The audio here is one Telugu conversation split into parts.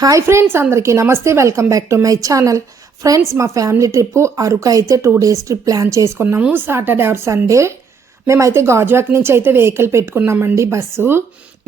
హాయ్ ఫ్రెండ్స్ అందరికీ నమస్తే welcome back to my channel. Friends మా ఫ్యామిలీ ట్రిప్ అరకు అయితే టూ డేస్ ట్రిప్ ప్లాన్ చేసుకున్నాము. Saturday or Sunday. మేమైతే గాజువాక్ నుంచి అయితే వెహికల్ పెట్టుకున్నామండి బస్సు.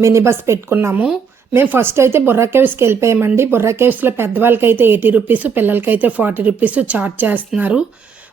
మినీ బస్ పెట్టుకున్నాము. మేము ఫస్ట్ అయితే బుర్రా కేవ్స్కి వెళ్ళిపోయామండి. బుర్రా కేవ్స్లో పెద్దవాళ్ళకి అయితే ఎయిటీ రూపీస్ పిల్లలకైతే ఫార్టీ రూపీస్ చార్జ్ చేస్తున్నారు.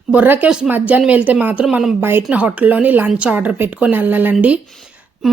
బుర్రా కేవ్స్ మధ్యాహ్నం వెళ్తే మాత్రం మనం బయటన హోటల్లోని లంచ్ ఆర్డర్ పెట్టుకొని వెళ్ళాలండి.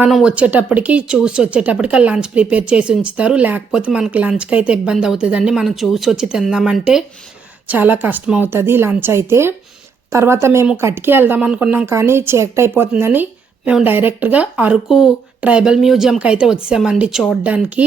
మనం వచ్చేటప్పటికి చూసి వచ్చేటప్పటికి ఆ లంచ్ ప్రిపేర్ చేసి ఉంచుతారు. లేకపోతే మనకు లంచ్కి అయితే ఇబ్బంది అవుతుందండి. మనం చూసి వచ్చి తిందామంటే చాలా కష్టం అవుతుంది లంచ్ అయితే. తర్వాత మేము కట్కి వెళ్దాం అనుకున్నాం కానీ చీకటి అయిపోతుందని మేము డైరెక్ట్గా అరకు ట్రైబల్ మ్యూజియంకి అయితే వచ్చామండి చూడడానికి.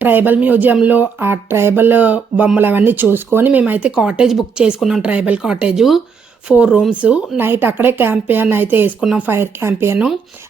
ట్రైబల్ మ్యూజియంలో ఆ ట్రైబల్ బొమ్మలు అవన్నీ చూసుకొని మేమైతే కాటేజ్ బుక్ చేసుకున్నాం tribal cottage. Four rooms. Night అక్కడే క్యాంపియన్ అయితే వేసుకున్నాం ఫైర్ క్యాంపియన్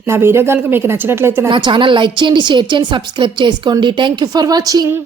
నా వీడియో కనుక మీకు నచ్చినట్లయితే నా ఛానల్ లైక్ చేయండి షేర్ చేయండి సబ్స్క్రైబ్ చేసుకోండి. Thank you for watching.